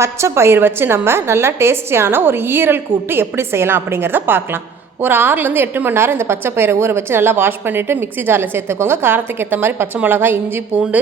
பச்சை பயிர் வச்சு நம்ம நல்லா டேஸ்டியான ஒரு ஈரல் கூட்டு எப்படி செய்யலாம் அப்படிங்கிறத பார்க்கலாம். ஒரு ஆறுலேருந்து எட்டு மணி நேரம் இந்த பச்சை பயிரை ஊற வச்சு நல்லா வாஷ் பண்ணிவிட்டு மிக்ஸி ஜாரில் சேர்த்துக்கோங்க. காரத்துக்கு ஏற்ற மாதிரி பச்சை மிளகாய் இஞ்சி பூண்டு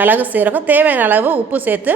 மிளகு சீரகம் தேவையான அளவு உப்பு சேர்த்து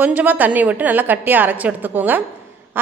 கொஞ்சமாக தண்ணி விட்டு நல்லா கட்டியாக அரைச்சி எடுத்துக்கோங்க.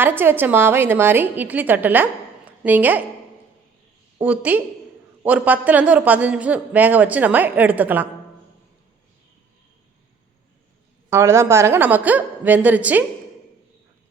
அரைச்சி வச்ச மாவை இந்த மாதிரி இட்லி தட்டில் நீங்கள் ஊற்றி ஒரு பத்துலேருந்து ஒரு பதினஞ்சு நிமிஷம் வேக வச்சு நம்ம எடுத்துக்கலாம். அவ்வளோதான் பாருங்கள் நமக்கு வெந்துருச்சு.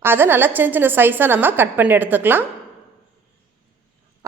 அதை நல்லா சின்ன சின்ன சைஸாக நம்ம கட் பண்ணி எடுத்துக்கலாம்.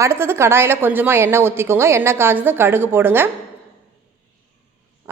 அடுத்தது கடாயில் கொஞ்சமாக எண்ணெய் ஊற்றிக்கோங்க எண்ணெய் காஞ்சதும் கடுகு போடுங்க.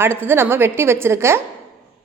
அடுத்தது நம்ம வெட்டி வச்சுருக்க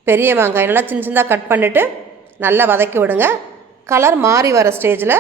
பெரிய வெங்காயம் நல்லா சின்ன சின்னதாக கட் பண்ணிவிட்டு நல்லா வதக்கி விடுங்க. கலர் மாறி வர ஸ்டேஜில்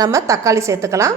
நம்ம தக்காளி சேர்த்துக்கலாம்.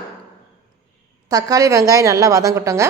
தக்காளி வெங்காயம் நல்லா வதங்கட்டோங்க.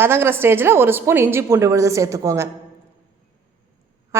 வதங்குற ஸ்டேஜில் ஒரு ஸ்பூன் இஞ்சி பூண்டு விழுது சேர்த்துக்கோங்க.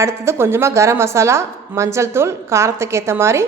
அடுத்தது கொஞ்சமாக கரம் மசாலா மஞ்சள் தூள் காரத்துக்கு ஏற்ற மாதிரி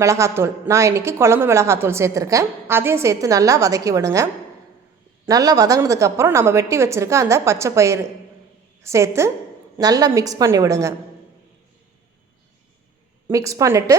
மிளகாத்தூள். நான் இன்றைக்கி குழம்பு மிளகாத்தூள் சேர்த்துருக்கேன். அதையும் சேர்த்து நல்லா வதக்கி விடுங்க. நல்லா வதங்கினதுக்கப்புறம் நம்ம வெட்டி வச்சுருக்க அந்த பச்சை பயிறு சேர்த்து நல்லா மிக்ஸ் பண்ணி விடுங்க. மிக்ஸ் பண்ணிவிட்டு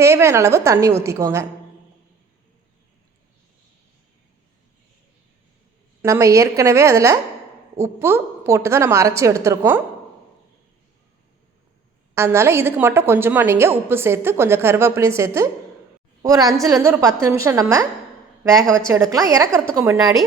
தேவையான அளவு தண்ணி ஊற்றிக்கோங்க நம்ம ஏற்கனவே அதில் உப்பு போட்டு தான் நம்ம அரைச்சி எடுத்திருக்கோம். அதனால் இதுக்கு மட்டும் கொஞ்சமாக நீங்கள் உப்பு சேர்த்து கொஞ்சம் கருவேப்பிலையும் சேர்த்து ஒரு அஞ்சுலேருந்து ஒரு பத்து நிமிஷம் நம்ம வேக வச்சு எடுக்கலாம். இறக்கிறதுக்கு முன்னாடி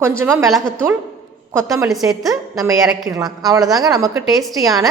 கொஞ்சமாக மிளகுத்தூள் கொத்தமல்லி சேர்த்து நம்ம இறக்கிடலாம். அவ்வளோதாங்க நமக்கு டேஸ்டியான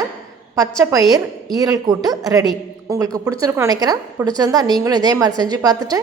பச்சை பயிர் ஈரல் கூட்டு ரெடி. உங்களுக்கு பிடிச்சிருக்குன்னு நினைக்கிறேன். பிடிச்சிருந்தா நீங்களும் இதே மாதிரி செஞ்சு பார்த்துட்டு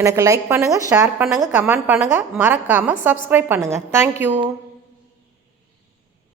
எனக்கு லைக் பண்ணுங்கள் ஷேர் பண்ணுங்கள் கமெண்ட் பண்ணுங்கள் மறக்காமல் சப்ஸ்கிரைப் பண்ணுங்கள் தேங்க்யூ